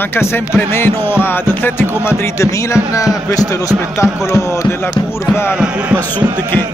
manca sempre meno ad Atletico Madrid-Milan, questo è lo spettacolo della curva, la curva sud che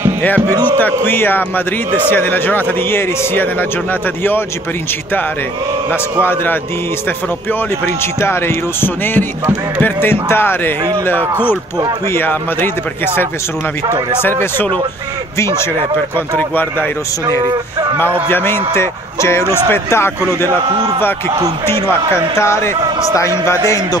è avvenuta qui a Madrid sia nella giornata di ieri sia nella giornata di oggi per incitare la squadra di Stefano Pioli, per incitare i rossoneri, per tentare il colpo qui a Madrid perché serve solo una vittoria, serve solo vincere per quanto riguarda i rossoneri, ma ovviamente c'è lo spettacolo della curva che continua a cantare, sta invadendo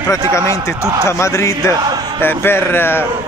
praticamente tutta Madrid eh, per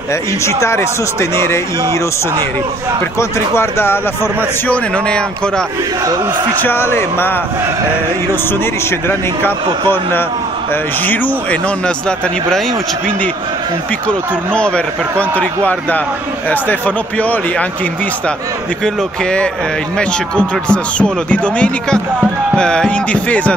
eh, incitare e sostenere i rossoneri. Per quanto riguarda la formazione non è ancora eh, ufficiale ma eh, i rossoneri scenderanno in campo con eh, Giroud e non Zlatan Ibrahimovic, quindi un piccolo turnover per quanto riguarda eh, Stefano Pioli anche in vista di quello che è eh, il match contro il Sassuolo di domenica. Eh, in difesa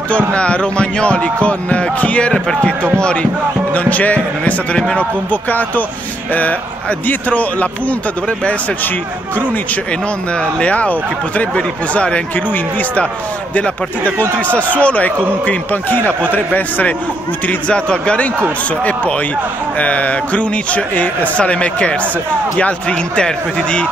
torna Romagnoli con eh, Kier perché Tomori non c'è, non è stato nemmeno convocato. Eh, dietro la punta dovrebbe esserci Krunic e non Leao che potrebbe riposare anche lui in vista della partita contro il Sassuolo e comunque in panchina potrebbe essere utilizzato a gara in corso e poi eh, Krunic e Salemekers, gli altri interpreti di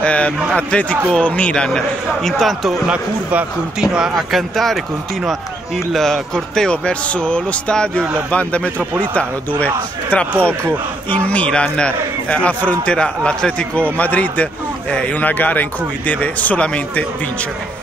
eh, Atletico Milan. Intanto la curva continua a cantare, continua il corteo verso lo stadio, il Vanda Metropolitano dove tra poco il Milan eh, affronterà l'Atletico Madrid eh, in una gara in cui deve solamente vincere.